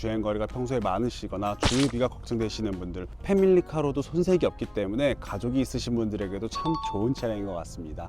주행 거리가 평소에 많으시거나 주유비가 걱정되시는 분들 패밀리카로도 손색이 없기 때문에 가족이 있으신 분들에게도 참 좋은 차량인 것 같습니다.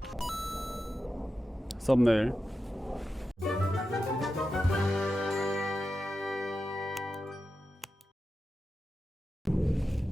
썸네일.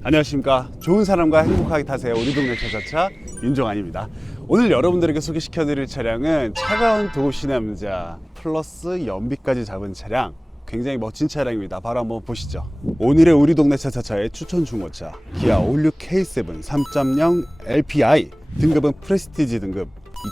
안녕하십니까. 좋은 사람과 행복하게 타세요. 우리 동네 차차차 윤종환입니다. 오늘 여러분들에게 소개시켜 드릴 차량은 차가운 도시 남자 플러스 연비까지 잡은 차량 굉장히 멋진 차량입니다 바로 한번 보시죠 오늘의 우리 동네 차차차의 추천 중고차 기아 올류 K7 3.0 LPI 등급은 프레스티지 등급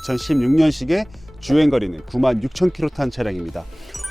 2016년식의 주행거리는 9만 6천 킬로 탄 차량입니다.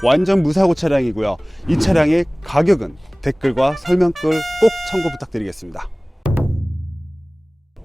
완전 무사고 차량이고요. 이 차량의 가격은 댓글과 설명글 꼭 참고 부탁드리겠습니다.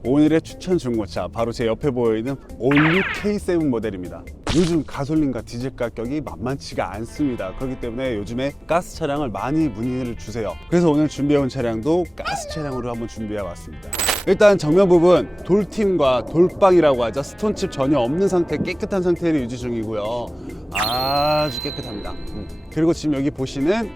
오늘의 추천 중고차 바로 제 옆에 보이는 올류 K7 모델입니다. 요즘 가솔린과 디젤 가격이 만만치가 않습니다. 그렇기 때문에 요즘에 가스 차량을 많이 문의를 주세요. 그래서 오늘 준비해온 차량도 가스 차량으로 한번 준비해 왔습니다. 일단 정면 부분 돌팀과 돌빵이라고 하죠. 스톤칩 전혀 없는 상태, 깨끗한 상태를 유지 중이고요. 아주 깨끗합니다. 음. 그리고 지금 여기 보시는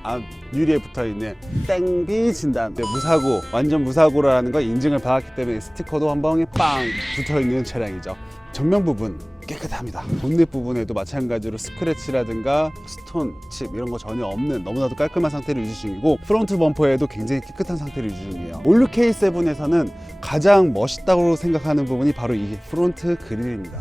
앞 유리에 붙어 있는 땡비 진단 네, 무사고 완전 무사고라는 걸 인증을 받았기 때문에 스티커도 한 방에 빵 붙어 있는 차량이죠. 정면 부분 깨끗합니다. 본넷 부분에도 마찬가지로 스크래치라든가 스톤, 칩 이런 거 전혀 없는 너무나도 깔끔한 상태를 유지 중이고 프론트 범퍼에도 굉장히 깨끗한 상태를 유지 중이에요. 올류 K7에서는 가장 멋있다고 생각하는 부분이 바로 이 프론트 그릴입니다.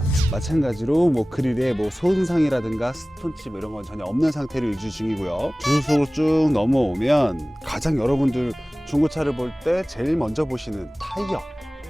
마찬가지로 뭐 그릴에 뭐 손상이라든가 스톤 칩 이런 건 전혀 없는 상태를 유지 중이고요. 주소로 쭉 넘어오면 가장 여러분들 중고차를 볼 때 제일 먼저 보시는 타이어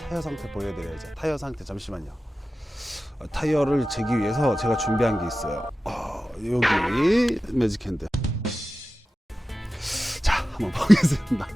타이어 상태 보여드려야죠. 타이어 상태 잠시만요. 어, 타이어를 재기 위해서 제가 준비한 게 있어요. 어, 여기 매직 핸드. 자, 한번 보겠습니다.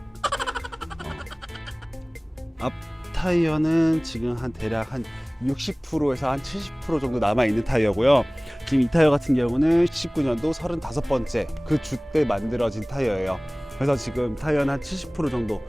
어. 앞 타이어는 지금 한 대략 한 60%에서 한 70% 정도 남아 있는 타이어고요. 지금 이 타이어 같은 경우는 19년도 35번째 그 주 때 만들어진 타이어예요. 그래서 지금 타이어는 한 70% 정도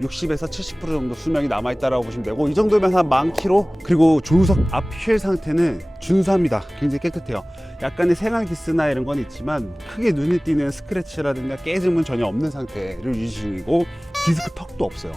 60에서 70% 정도 수명이 남아 있다라고 보시면 되고 이 정도면 한 만 킬로? 그리고 조수석 앞휠 상태는 준수합니다. 굉장히 깨끗해요. 약간의 생활 기스나 이런 건 있지만 크게 눈에 띄는 스크래치라든가 깨짐은 전혀 없는 상태를 유지 중이고 디스크 턱도 없어요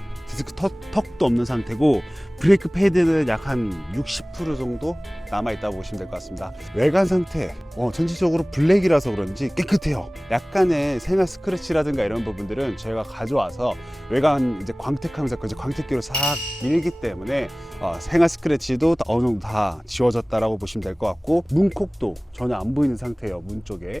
디스크 턱, 턱도 없는 상태고 브레이크 패드는 약 한 60% 정도 남아 있다고 보시면 될 것 같습니다. 외관 상태 어, 전체적으로 블랙이라서 그런지 깨끗해요. 약간의 생활 스크래치라든가 이런 부분들은 저희가 가져와서 외관 이제 광택하면서 그 광택기로 싹 밀기 때문에 어, 생활 스크래치도 다 어느 정도 다 지워졌다라고 보시면 될 것 같고 문콕도 전혀 안 보이는 상태예요. 문 쪽에.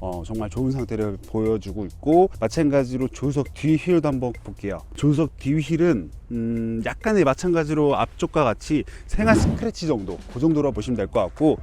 어, 정말 좋은 상태를 보여주고 있고 마찬가지로 조수석 뒤 휠도 한번 볼게요. 조수석 뒤 휠은 음, 약간의 마찬가지로 앞쪽과 같이 생활 스크래치 정도 그 정도로 보시면 될 것 같고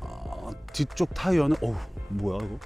어, 뒤쪽 타이어는 어우 뭐야 이거?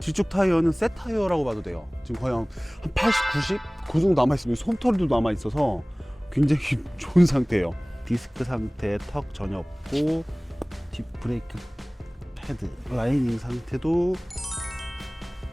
뒤쪽 타이어는 새 타이어라고 봐도 돼요. 지금 거의 한 80, 90? 그 정도 남아있으면 솜털도 남아있어서 굉장히 좋은 상태예요. 디스크 상태 턱 전혀 없고 뒷 브레이크 패드 라이닝 상태도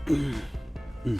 음,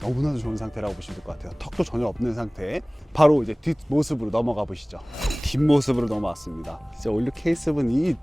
너무나도 좋은 상태라고 보시면 될 것 같아요. 턱도 전혀 없는 상태. 바로 이제 뒷 모습으로 넘어가 보시죠. 뒷모습으로 넘어왔습니다. 진짜 올류 K7 이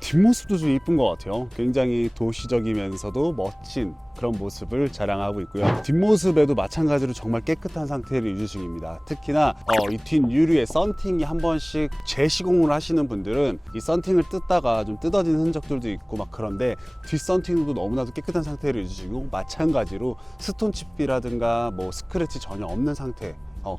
뒷모습도 좀 이쁜 것 같아요. 굉장히 도시적이면서도 멋진 그런 모습을 자랑하고 있고요. 뒷모습에도 마찬가지로 정말 깨끗한 상태를 유지 중입니다. 특히나 어, 이뒷 유리에 썬팅이 한 번씩 재시공을 하시는 분들은 이 썬팅을 뜯다가 좀 뜯어진 흔적들도 있고 막 그런데 뒷 썬팅도 너무나도 깨끗한 상태를 유지 중이고 마찬가지로 스톤 칩이라든가 뭐 스크래치 전혀 없는 상태 어,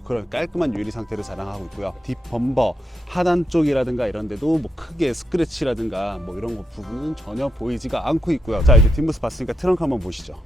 그런 깔끔한 유리 상태를 자랑하고 있고요. 뒷 범버 하단 쪽이라든가 이런 데도 뭐 크게 스크래치라든가 뭐 이런 거 부분은 전혀 보이지가 않고 있고요. 자 이제 뒷모습 봤으니까 트렁크 한번 보시죠.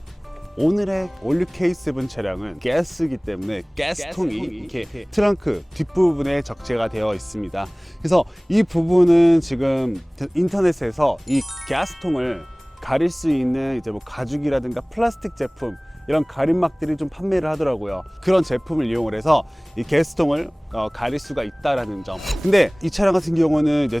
오늘의 올류 K7 차량은 가스이기 때문에 가스통이 이렇게 트렁크 뒷부분에 적재가 되어 있습니다. 그래서 이 부분은 지금 인터넷에서 이 가스통을 가릴 수 있는 이제 뭐 가죽이라든가 플라스틱 제품 이런 가림막들이 좀 판매를 하더라고요. 그런 제품을 이용을 해서 이 가스통을 어, 가릴 수가 있다라는 점. 근데 이 차량 같은 경우는 이제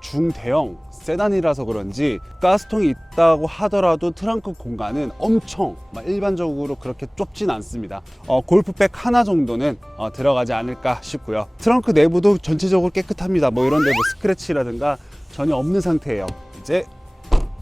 중대형 세단이라서 그런지 가스통이 있다고 하더라도 트렁크 공간은 엄청 막 일반적으로 그렇게 좁진 않습니다. 어, 골프백 하나 정도는 어, 들어가지 않을까 싶고요. 트렁크 내부도 전체적으로 깨끗합니다. 뭐 이런데 뭐 스크래치라든가 전혀 없는 상태예요. 이제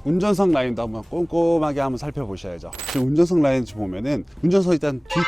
운전석 라인도 한번 꼼꼼하게 한번 살펴보셔야죠. 지금 운전석 라인 보면은 운전석 일단 뒷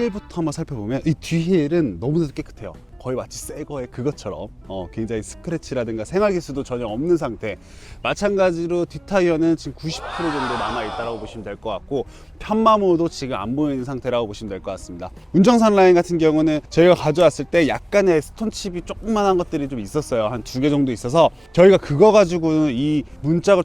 휠부터 한번 살펴보면 이 뒤휠은 너무나도 깨끗해요. 거의 마치 새 거의 그것처럼 어, 굉장히 스크래치라든가 생활기수도 전혀 없는 상태. 마찬가지로 뒷타이어는 지금 90% 정도 남아 있다고 보시면 될 것 같고 편마모도 지금 안 보이는 상태라고 보시면 될 것 같습니다. 운전선 라인 같은 경우는 저희가 가져왔을 때 약간의 스톤칩이 조그만한 것들이 좀 있었어요. 한 두 개 정도 있어서 저희가 그거 가지고는 이 문짝을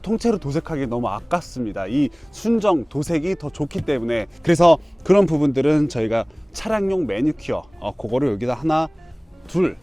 통째로 도색하기 너무 아깝습니다. 이 순정 도색이 더 좋기 때문에 그래서 그런 부분들은 저희가 차량용 매니큐어 어, 그거를 여기다 하나 둘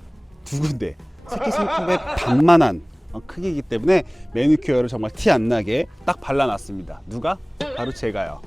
두 군데 새끼 손톱의 반만한 어, 크기이기 때문에 매니큐어를 정말 티 안 나게 딱 발라놨습니다. 누가? 바로 제가요.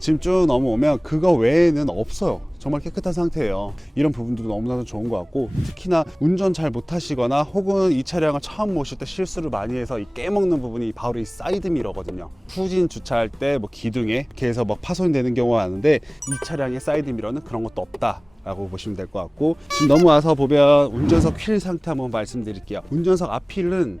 지금 쭉 넘어오면 그거 외에는 없어요. 정말 깨끗한 상태예요. 이런 부분도 너무나도 좋은 것 같고 특히나 운전 잘 못하시거나 혹은 이 차량을 처음 모실 때 실수를 많이 해서 이 깨먹는 부분이 바로 이 사이드 미러거든요. 후진 주차할 때 뭐 기둥에 이렇게 막 파손이 되는 경우가 많은데 이 차량의 사이드 미러는 그런 것도 없다. 라고 보시면 될 것 같고 지금 넘어와서 보면 운전석 휠 상태 한번 말씀드릴게요 운전석 앞 휠은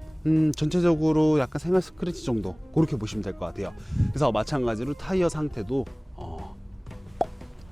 음, 전체적으로 약간 생활 스크래치 정도 그렇게 보시면 될 것 같아요 그래서 마찬가지로 타이어 상태도 어,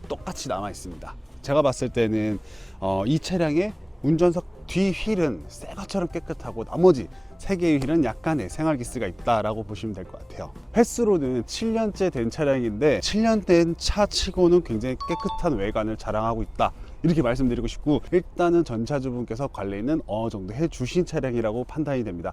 똑같이 남아 있습니다. 제가 봤을 때는 어, 이 차량의 운전석 뒤 휠은 새 것처럼 깨끗하고 나머지 세 개의 휠은 약간의 생활 기스가 있다라고 보시면 될 것 같아요. 횟수로는 7년째 된 차량인데 7년 된 차 치고는 굉장히 깨끗한 외관을 자랑하고 있다. 이렇게 말씀드리고 싶고 일단은 전차주분께서 관리는 어느 정도 해주신 차량이라고 판단이 됩니다.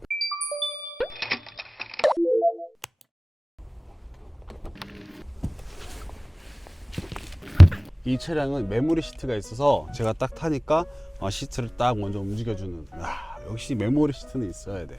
이 차량은 메모리 시트가 있어서 제가 딱 타니까 어, 시트를 딱 먼저 움직여주는 아, 역시 메모리 시트는 있어야 돼.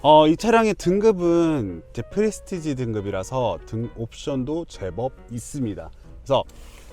어, 이 차량의 등급은 이제 프레스티지 등급이라서 등 옵션도 제법 있습니다. 그래서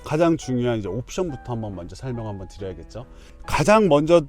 가장 중요한 이제 옵션부터 한번 먼저 설명 한번 드려야겠죠. 가장 먼저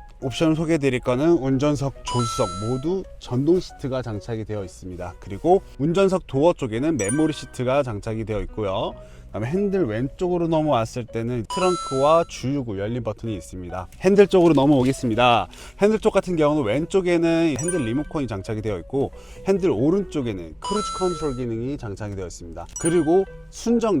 옵션을 소개해 드릴 거는 운전석 조수석 모두 전동 시트가 장착이 되어 있습니다. 그리고 운전석 도어 쪽에는 메모리 시트가 장착이 되어 있고요. 그다음에 핸들 왼쪽으로 넘어왔을 때는 트렁크와 주유구 열림 버튼이 있습니다. 핸들 쪽으로 넘어오겠습니다. 핸들 쪽 같은 경우는 왼쪽에는 핸들 리모컨이 장착이 되어 있고 핸들 오른쪽에는 크루즈 컨트롤 기능이 장착이 되어 있습니다. 그리고 순정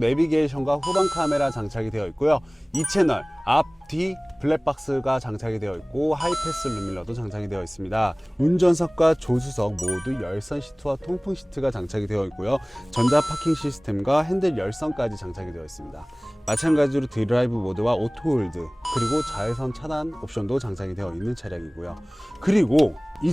내비게이션과 후방 카메라 장착이 되어 있고요. 이 채널 앞, 뒤 블랙박스가 장착이 되어 있고 하이패스 루밀러도 장착이 되어 있습니다. 운전석과 조수석 모두 열선 시트와 통풍 시트가 장착이 되어 있고요. 전자 파킹 시스템과 핸들 열선까지 장착이 되어 있습니다. 마찬가지로 드라이브 모드와 오토홀드 그리고 자외선 차단 옵션도 장착이 되어 있는 차량이고요. 그리고 이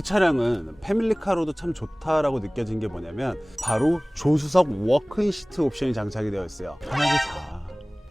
차량은 패밀리카로도 참 좋다라고 느껴진 게 뭐냐면 바로 조수석 워크인 시트 옵션이 장착이 되어 있어요. 편하게 자.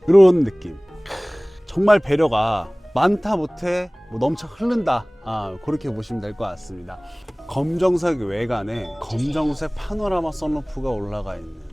이런 느낌. 정말 배려가 많다 못해 뭐 넘쳐 흐른다. 아 그렇게 보시면 될 것 같습니다. 검정색 외관에 검정색 파노라마 선루프가 올라가 있는.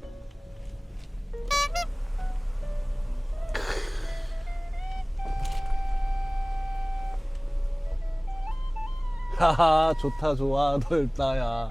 하하 좋다 좋아 넓다야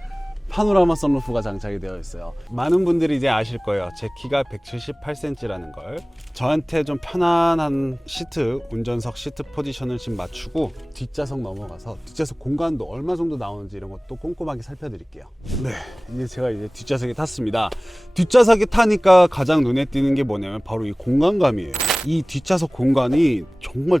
파노라마 선루프가 장착이 되어 있어요. 많은 분들이 이제 아실 거예요. 제 키가 178cm라는 걸. 저한테 좀 편안한 시트, 운전석 시트 포지션을 지금 맞추고 뒷좌석 넘어가서 뒷좌석 공간도 얼마 정도 나오는지 이런 것도 꼼꼼하게 살펴드릴게요. 네, 이제 제가 이제 뒷좌석에 탔습니다. 뒷좌석에 타니까 가장 눈에 띄는 게 뭐냐면 바로 이 공간감이에요. 이 뒷좌석 공간이 정말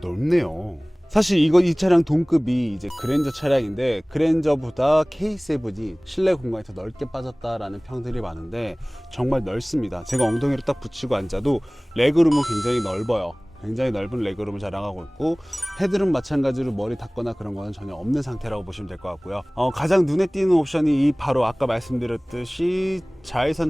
넓네요. 사실 이거 이 차량 동급이 이제 그랜저 차량인데 그랜저보다 K7이 실내 공간이 더 넓게 빠졌다라는 평들이 많은데 정말 넓습니다. 제가 엉덩이를 딱 붙이고 앉아도 레그룸은 굉장히 넓어요. 굉장히 넓은 레그룸을 자랑하고 있고 헤드룸 마찬가지로 머리 닿거나 그런 거는 전혀 없는 상태라고 보시면 될 것 같고요. 어, 가장 눈에 띄는 옵션이 이 바로 아까 말씀드렸듯이 자외선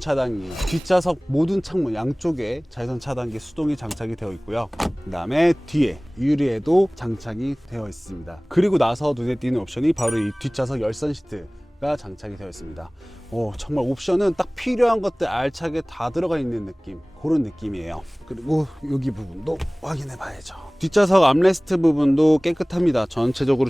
차단기 뒷좌석 모든 창문 양쪽에 자외선 차단기 수동이 장착이 되어 있고요. 그 다음에 뒤에 유리에도 장착이 되어 있습니다. 그리고 나서 눈에 띄는 옵션이 바로 이 뒷좌석 열선 시트가 장착이 되어 있습니다. 오, 정말 옵션은 딱 필요한 것들 알차게 다 들어가 있는 느낌. 그런 느낌이에요. 그리고 여기 부분도 확인해 봐야죠. 뒷좌석 암레스트 부분도 깨끗합니다. 전체적으로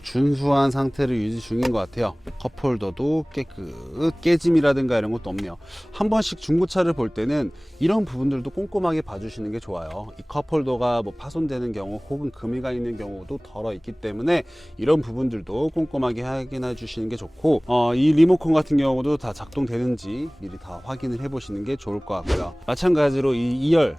준수한 상태를 유지 중인 것 같아요. 컵홀더도 깨끗, 깨짐이라든가 이런 것도 없네요. 한 번씩 중고차를 볼 때는 이런 부분들도 꼼꼼하게 봐주시는 게 좋아요. 이 컵홀더가 뭐 파손되는 경우 혹은 금이가 있는 경우도 덜어 있기 때문에 이런 부분들도 꼼꼼하게 확인해 주시는 게 좋고 어, 이 리모컨 같은 경우도 다 작동되는지 미리 다 확인을 해 보시는 게 좋을 것 같고요. 마찬가지로 이 2열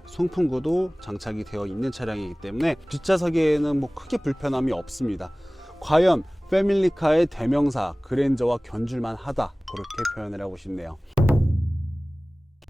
송풍구도 장착이 되어 있는 차량이기 때문에 뒷좌석에는 뭐 크게 불편함이 없습니다. 과연 패밀리카의 대명사 그랜저와 견줄만 하다 그렇게 표현을 하고 싶네요.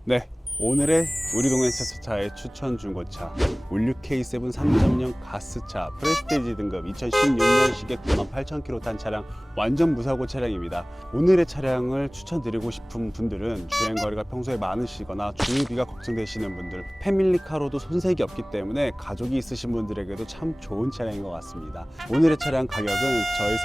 네, 오늘의 우리 동네 차차차의 추천 중고차 올류 K7 3.0 가스차 프레스티지 등급 2016년식의 98,000km 탄 차량 완전 무사고 차량입니다. 오늘의 차량을 추천드리고 싶은 분들은 주행 거리가 평소에 많으시거나 주유비가 걱정되시는 분들 패밀리카로도 손색이 없기 때문에 가족이 있으신 분들에게도 참 좋은 차량인 것 같습니다. 오늘의 차량 가격은 저희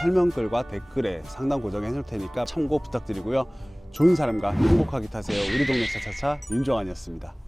설명글과 댓글에 상담 고정해 놓을 테니까 참고 부탁드리고요. 좋은 사람과 행복하게 타세요. 우리 동네 차차차 윤정환이었습니다.